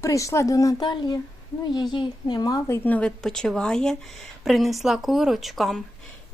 Прийшла до Наталії, ну її нема, видно, відпочиває. Принесла курочкам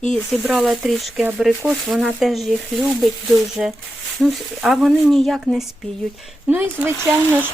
і зібрала трішки абрикос, вона теж їх любить дуже. Ну, а вони ніяк не спіють. Ну і, звичайно ж,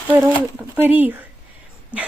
пиріг.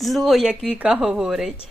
Зло, як Віка говорить.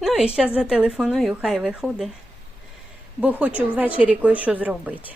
Ну і зараз зателефоную, хай виходить. Бо хочу ввечері кое-що зробити.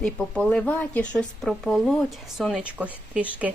І пополивати, і щось прополоть. Сонечко трішки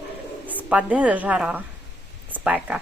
спаде, жара, спека.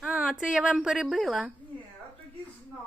А, це я вам перебила. Ні, а тоді знаю.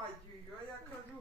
А я кажу,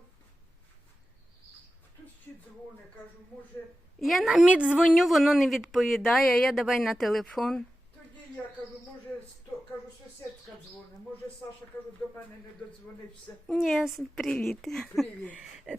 хтось чи дзвонить, кажу, може, Я на мід дзвоню, воно не відповідає, я давай на телефон. тоді я кажу, може, сто, кажу, сусідка дзвонить, може Саша, кажу, до мене не додзвонився. Ні, привіт. Привіт.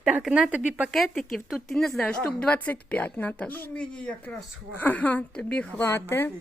Так, на тобі пакетиків, тут не знаю, штук Ага. 25, Наташ. Ну, мені якраз хватить. Ага, тобі хватить.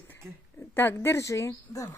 Так, держи. Давай.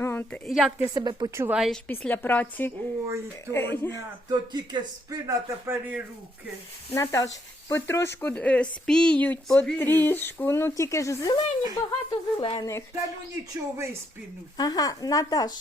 От, як ти себе почуваєш після праці? Ой, Тоня, то тільки спина, тепер і руки. Наташ, потрошку е, спіють, потрішку. Ну тільки ж зелені, багато зелених. Та ну нічого, виспінуть. Ага, Наташ,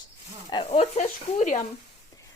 е, оце ж курям.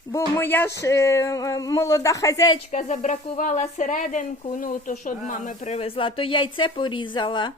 Бо моя ж е, молода хазяйка забракувала серединку, ну то що від мами привезла, то яйце порізала.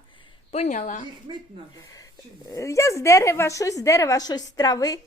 Поняла? Їх мить треба. Я з дерева, щось з дерева, щось з трави.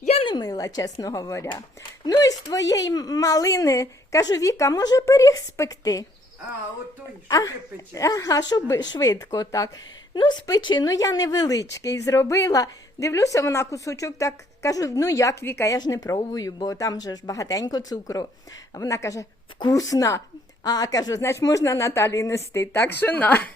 Я не мила, чесно говоря. Ну і з твоєї малини кажу, Віка, може пиріг спекти? А, от той, А, що ти печеш. Ага, щоб швидко так. Ну, спечи, ну я невеличкий зробила. Дивлюся, вона кусочок так кажу, ну як Віка, я ж не пробую, бо там же ж багатенько цукру. А вона каже, вкусна. А кажу, значить, можна Наталі нести. Так що на.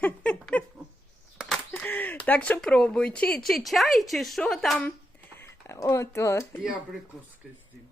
Так що пробуй. Чи, чи чай, чи що там. Ото. Я з'їм.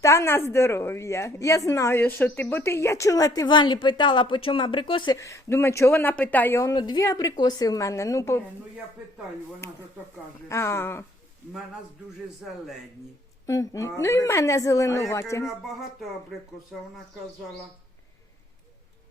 Та на здоров'я. Я знаю, що ти, бо ти, я чула, ти Валі питала, по чому абрикоси. Думаю, чого вона питає? Воно дві абрикоси в мене. Ну, по... Ні, ну я питаю, вона ж то каже, А. що в мене дуже зелені. Мгм. А Ну і в мене А я зеленуваті. казала, багато абрикоса, вона казала,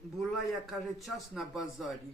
була, я каже, час на базарі,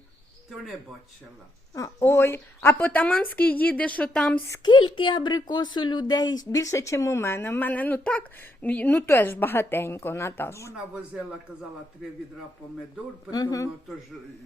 то не бачила. А, Ой, а по Таманській їде, що там скільки абрикосу людей, більше, ніж у мене. В мене ну так, ну теж багатенько, Наташ. Ну, Вона возила, казала, три відра помидор, потім тож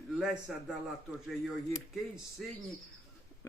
Леся дала теж і огірки, і сині.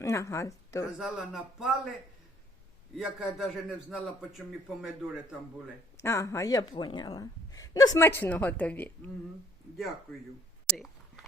Ага, то. Казала, напали, яка навіть не знала, по чому і помидори там були. Ага, я поняла. Ну, смачного тобі. Мгм, Дякую.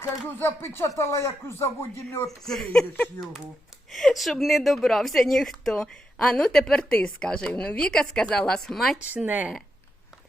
Кажу, запечатала, як у заводі не відкриєш його. Щоб не добрався ніхто. А ну тепер ти скажи. Ну, Віка сказала смачне.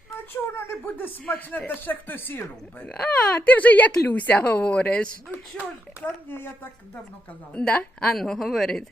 Ну, а чого воно не буде смачне, та ще хтось і робить. А, ти вже як Люся говориш. Ну чого ж, та ні, я так давно казала. Да? А ну, говори.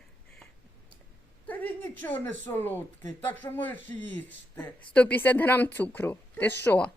Та він нічого не солодкий, так що можеш їсти. 150 грам цукру. Ти що?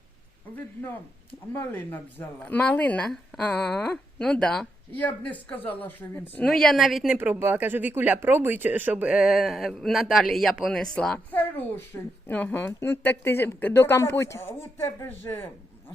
Видно, малина взяла. Малина? А, ну да. Я б не сказала, що він Ну я навіть не пробувала. Кажу, Вікуля, пробуй, щоб е, Наталі я понесла. Хороший. Ага. Ну так ти до компоті. А у тебе ж, е,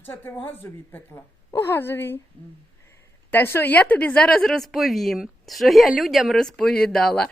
це ти в газовій пекла? У газовій. Та що я тобі зараз розповім, що я людям розповідала.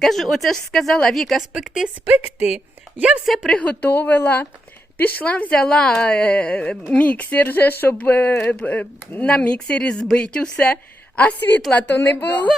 Кажу, оце ж сказала Віка, спекти, спекти. Я все приготовила. Пішла, взяла е, міксер, же, щоб е, е, на міксері збити усе, а світла то не було.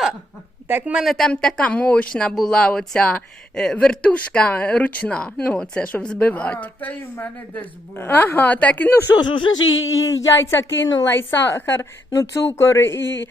Так в мене там така мощна була оця вертушка ручна, ну це щоб збивати. А, та і в мене десь було. Ага, так ну що ж, уже ж і, і яйця кинула, і сахар, ну цукор, і.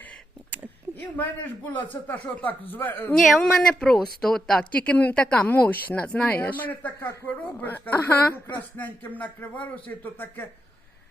І в мене ж була це та, що так зве... Ні, у мене просто отак, тільки м- така мощна, знаєш. У мене така коробочка, Ага. зверху красненьким накривалося, і то таке.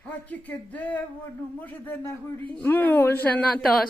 А тільки де воно? Може, де на горі? Може, Наташ.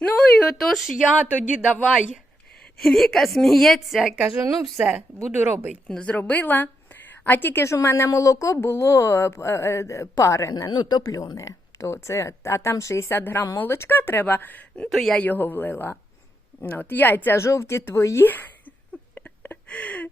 Ну і отож я тоді давай. Віка сміється, я кажу, ну все, буду робити. Ну, Зробила. А тільки ж у мене молоко було е, е, парене, ну топлене. То це, а там 60 грам молочка треба, ну то я його влила. Ну, от, яйця жовті твої.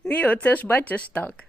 І оце ж бачиш так.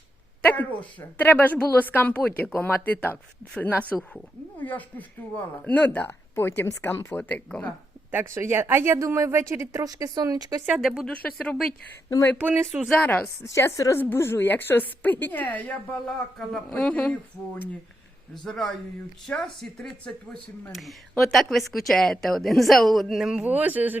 Так Хороше. треба ж було з компотиком, а ти так на суху. Ну, я ж куштувала. Ну так, да, потім з компотиком. Да. Так що я, а я думаю, ввечері трошки сонечко сяде, буду щось робити. Думаю, понесу зараз, зараз розбужу, якщо спить. Ні, я балакала по телефоні з Раєю час і 38 минут. Отак ви скучаєте один за одним. Боже ж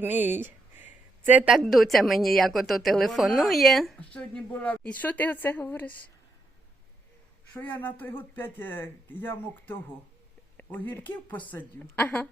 мій. Це так доця мені як ото телефонує. Сьогодні була, І що ти оце говориш? що я на той год 5 ямок того. Огірків посадю Ага.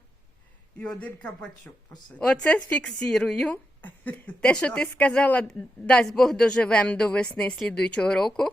і один кабачок посадю. Оце фіксірую. Те, що ти сказала, дасть Бог доживем до весни слідуючого року.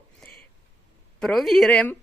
Провіримо.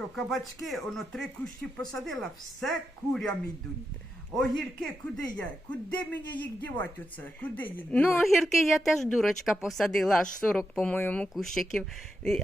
Що кабачки, воно три кущі посадила, все курям йдуть. Огірки, куди я? Куди мені їх дівати оце? Куди їх дівати? Ну, огірки я теж дурочка посадила, аж 40, по-моєму, кущиків.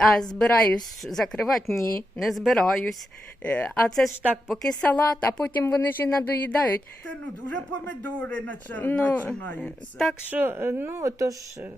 А збираюсь закривати? Ні, не збираюсь. Е, А це ж так, поки салат, а потім вони ж і надоїдають. Та ну, вже помидори нача- Ну, починаються. так що, е, ну, то ж, е,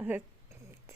е,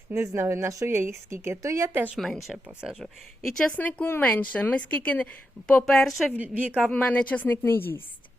не знаю, на що я їх скільки, то я теж менше посажу. І часнику менше. Ми скільки, не- по-перше, Віка в мене часник не їсть.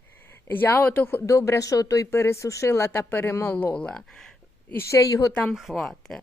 Я ото добре, що той пересушила та перемолола. І ще його там хватить.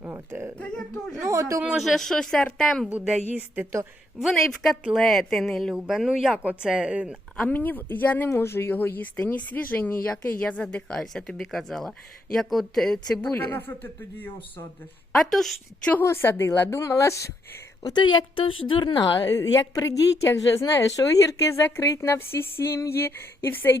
От. е, Та я теж Ну, то може щось Артем буде їсти, то вони й в котлети не любить. Ну як оце? А мені я не можу його їсти, ні свіжий, ніякий, я задихаюся, тобі казала. Як от е, цибулі. Так, а на що ти тоді його садиш? А то ж чого садила? Думала, що ото як то ж дурна, як при дітях же, знаєш, огірки закрить на всі сім'ї і все. І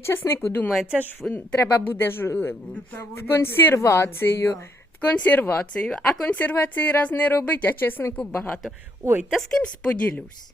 часнику думаю, це ж треба буде ж е, Ну, в консервацію. Консервацію. А консервації раз не робить, а чеснику багато. Ой, та з кимсь поділюсь.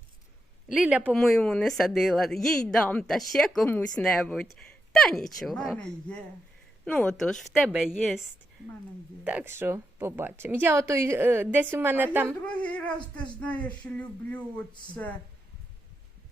Ліля, по-моєму, не садила, їй дам та ще комусь небудь. Та нічого. мене є. Ну отож, в тебе є. Мене є. Так що побачимо. Я ото е, десь у мене а там. я другий раз, ти знаєш, люблю оце.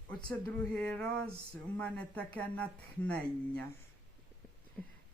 Оце другий раз у мене таке натхнення.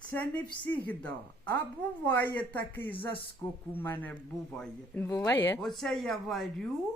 Це не всігда. а буває такий заскок у мене буває. Буває. Оце я варю,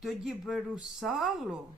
тоді беру сало.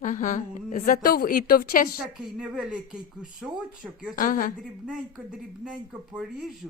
Ага. Ну, не Зато так. і І товчеш. такий невеликий кусочок, і оце Ага. дрібненько, дрібненько поріжу,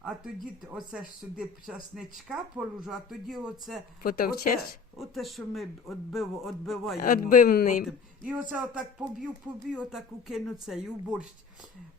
а тоді оце ж сюди часничка положу, а тоді оце, Потовчеш? оце, оте, що ми отбив, отбиваємо. Отбивний. потім. І оце отак поб'ю, поб'ю, отак укину цей у борщ.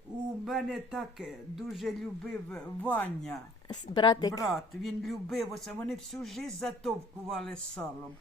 У мене так е, дуже любив Ваня, Братик. брат, він любив оце, вони всю жизнь затовкували салом.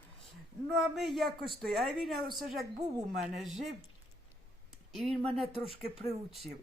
Ну, а ми якось то. А він все ж як був у мене, жив, і він мене трошки приучив.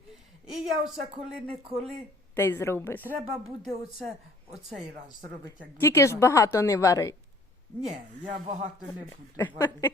І я оце коли Та й зробиш. треба буде оце, оцей раз зробити. Як Тільки ж багато не вари. Ні, я багато не буду варити.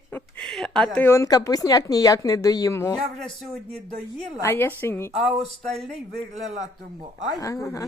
А Я ж- он капусняк ніяк не доїмо. Я вже сьогодні доїла, А я ще ні. а остальний вилила тому айкові. Ага.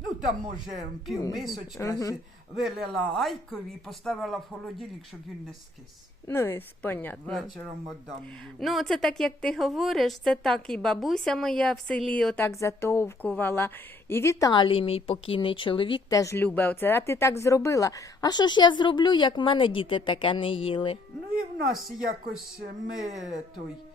Ну там може пів мисочка ще вилила айкові і поставила в холодильник, щоб він не скис. Ну, і понятно. Вечором отдам. Ну, це так, як ти говориш, це так і бабуся моя в селі отак затовкувала. І Віталій, мій покійний чоловік, теж любить оце. А ти так зробила. А що ж я зроблю, як в мене діти таке не їли? Ну і в нас якось ми той,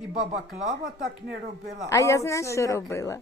і баба Клава так не робила. А, я оце знаєш, що як- робила?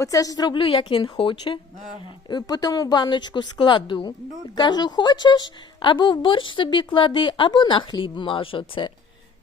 Оце ж зроблю, як він хоче. Ага. Е, Потім баночку складу. Ну, да. Кажу, хочеш, або в борщ собі клади, або на хліб маж оце.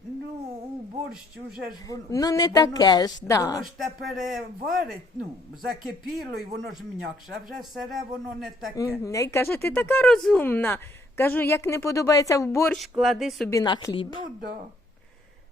Ну, у борщ уже ж воно. Ну, не воно таке ж, да. Воно ж тепер е, варить, ну, закипіло і воно ж м'якше, а вже сире воно не таке. Мгм. І каже, ти така розумна. Кажу, як не подобається в борщ, клади собі на хліб. Ну да.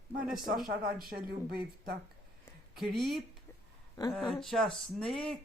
Мене Саша раніше любив так. Кріп, е, часник,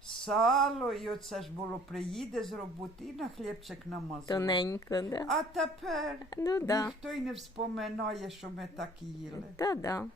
сало, і оце ж було приїде з роботи і на хлібчик намазав. Тоненько, да? А тепер Ну да. ніхто й не вспоминає, що ми так їли. Та да.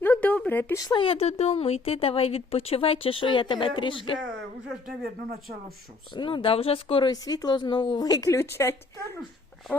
Ну добре, пішла я додому, і ти давай відпочивай, чи що я тебе трішки. Вже, вже ж, навірно, начало шостого. Ну да, вже скоро і світло знову виключать. Та ну що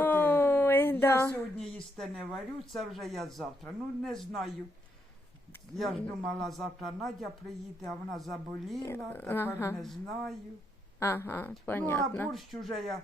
Ой, ти? да. Я сьогодні їсти не варю, це вже я завтра. Ну не знаю. Я ж думала, завтра Надя приїде, а вона заболіла, тепер Ага. не знаю. Ага, Ну, а понятно. борщ уже я.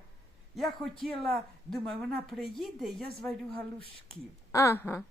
Я хотіла, думаю, вона приїде, я зварю галушків. Ага.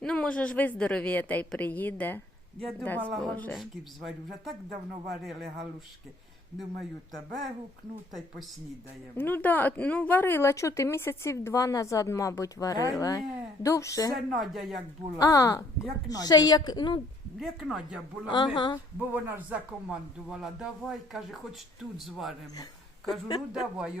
Ну, може ж виздоровіє та й приїде. Я Дасть думала, Боже. галушків зварю. Вже так давно варили галушки. Думаю, тебе гукну та й поснідаємо. Ну да, ну варила, чого ти місяців два назад, мабуть, Та варила. ні, Довше? Це Надя як була. А, як Надя. Ще як, ну, Як Надя була, Ага. ми, бо вона ж закомандувала, давай, каже, хоч тут зваримо. Кажу, ну давай.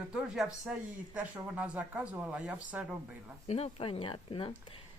Отож я все їй, те, що вона заказувала, я все робила. ну, понятно.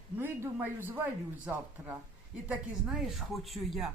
Ну і думаю, зварю завтра. І так і знаєш, хочу я,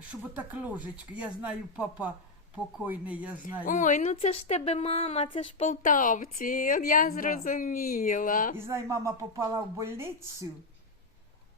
щоб отак ложечки. Я знаю, папа покойний, я знаю. Ой, ну це ж тебе мама, це ж полтавці, я Да. зрозуміла. І знаю, мама попала в больницю,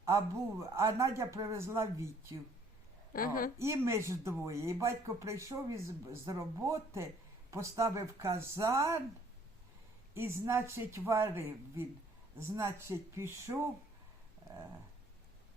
а, був, а Надя привезла Вітю. О, і ми ж двоє. І батько прийшов із, з роботи, поставив казан і, значить, варив він. Значить, пішов е,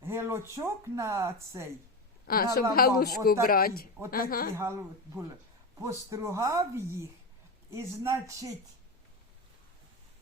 гелочок на цей. А, щоб галушку отакі- брати. Отакі Ага. галу були. Постругав їх і, значить,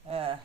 е,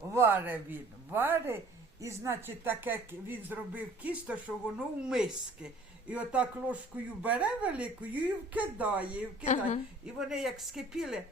варе він, варе, і, значить, таке к- він зробив кісто, що воно в миски. І отак ложкою бере великою і вкидає, і вкидає. Ага. І вони як скипіли,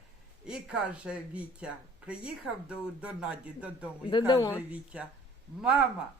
і каже Вітя, приїхав до, до Наді додому, і Додому. каже Вітя, мама,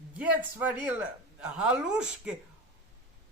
дід сварил галушки,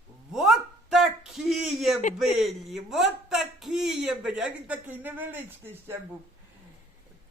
вот такие были, вот такие были. А він такий невеличкий ще був.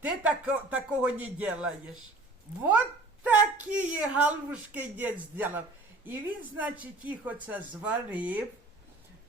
Ти тако, такого не делаєш. Вот такі галушки дід зробив. І він, значить, їх оце зварив,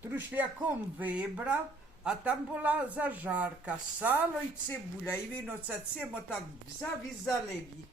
трушляком вибрав, а там була зажарка, сало і цибуля. І він оце цим отак взяв і залив їх.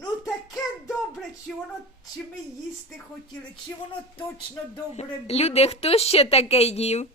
Ну таке добре, чи воно, чи ми їсти хотіли, чи воно точно добре було. Люди, хто ще таке їв?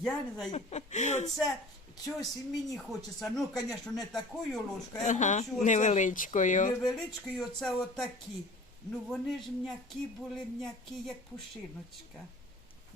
Я не знаю. І оце чогось і мені хочеться. Ну, звісно, не такою ложкою, я Ага, хочу оце невеличкою. невеличкою, оце отакі. Ну вони ж м'які були, м'які, як пушиночка.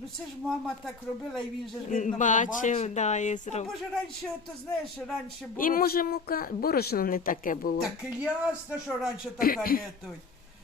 Ну це ж мама так робила, і він же ж видно Бачив, побачив. да, і А зробив. може раніше, ото знаєш, раніше було. І може мука, борошно не таке було. Так ясно, що раніше така не той.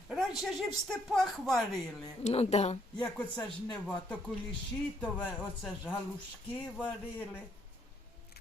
Раніше ж і в степах варили. Ну да. Як оце жнива, то куліші, то ве- оце ж галушки варили.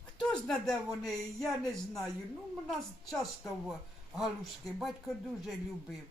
Хто знає, де вони, я не знаю. Ну, у нас часто во- галушки. Батько дуже любив.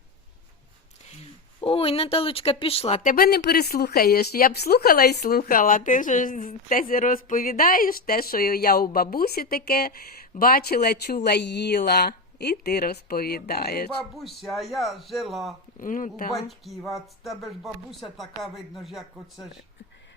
Ой, Наталочка пішла. Тебе не переслухаєш. Я б слухала і слухала. Ти ж те розповідаєш, те, що я у бабусі таке бачила, чула, їла. І ти розповідаєш. Бабуся, а я жила Ну у так. батьків, а тебе ж бабуся така, видно ж, як оце ж.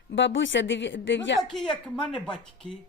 Бабуся дев'я... Ну, дев'я... такі, як в мене батьки.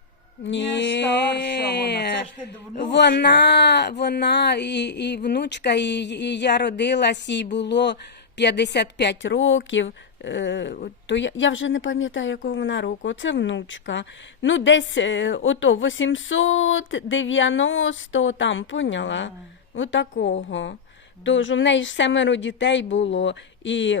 Ні, старша вона, це ж ти внучка. Вона, вона і, і внучка, і, і я родилась, їй було 55 років. Е, то я, я вже не пам'ятаю, якого вона року. Це внучка. Ну, десь е, ото 890 там, поняла? Отакого. Тож у неї ж семеро дітей було, і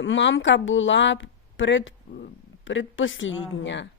мамка була пред, предпослідня.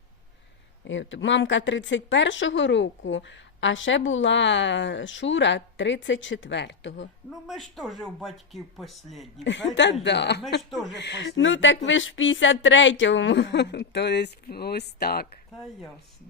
Мамка 31-го року, а ще була Шура 34-го. Ну, ми ж теж у батьків послідні. Та да. Ми ж теж послідні. Ну так ви ж в 53-му. То ось, ось так. Та ясно.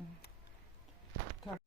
Так.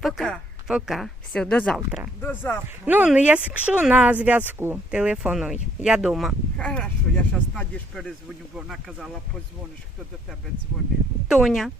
Пока. Пока. Все, до завтра. До завтра. Ну, ну якщо на зв'язку, телефонуй. Я дома. Хорошо, я зараз Наді ж перезвоню, бо вона казала, подзвониш, хто до тебе дзвонив. Тоня,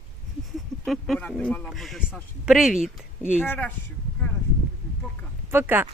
Вона думала, може, Саші. привіт їй. Хорошо, хорошо, пока. Пока.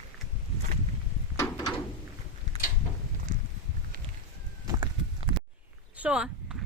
Що?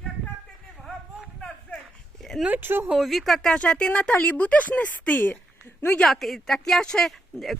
Яка ти невгамовна женщина. Ну чого? Віка каже, а ти Наталі будеш нести? Ну як, так я ще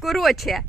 коротше,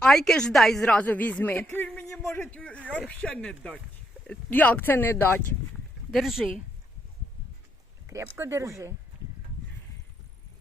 айки ж дай зразу візьми. Так він мені може взагалі не дати. Як це не дать? Держи. Крепко держи.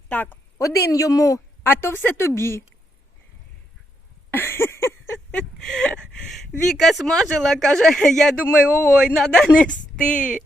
Так, один йому, а то все тобі. Віка смажила, каже, я думаю, ой, треба нести.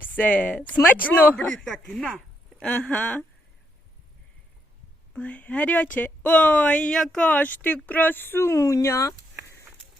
Все, смачно. Добрі такі, на. Ага. Ой, гаряче. Ой, яка ж ти красуня.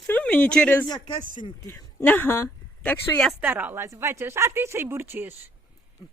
Ну, мені через. Якесенький. Ага. Так що я старалась, бачиш, а ти ще й бурчиш.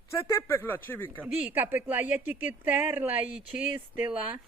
Це ти пекла чи Віка? Віка пекла, я тільки терла і чистила.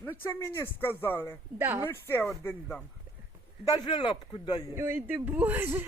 Ну це мені сказали. Да. Ну ще один дам. Даже лапку дає. Ой, ти Боже.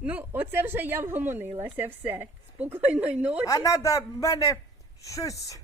Ну, оце вже я вгомонилася, все. Спокійної ночі. А треба в мене щось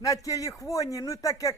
на телефоні, ну так як.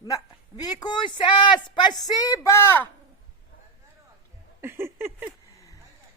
На... Вікуся, спасибо!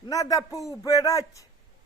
Надо поубирати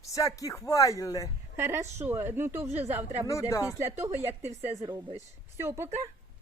всякі хвайли. Хорошо, ну то вже завтра Ну буде да. після того, як ти все зробиш. Все, пока.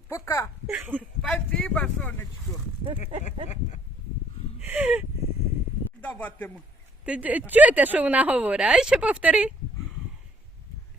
Пока. Спасибо, сонечко. Даватиму. Ти чуєте, що вона говорить? А ще повтори.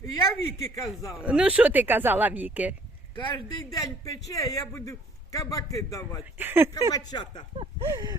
Я Віки казала. Ну, що ти казала, Віки? Кожний день пече, я буду кабаки давати. Кабачата.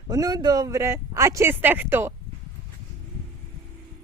Ну, добре. А чисте хто?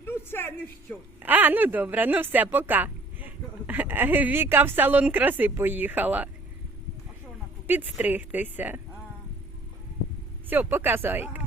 Ну це не що. А, ну добре, ну все, пока. Віка в салон краси поїхала. Підстригтися. Все, показуй. ага.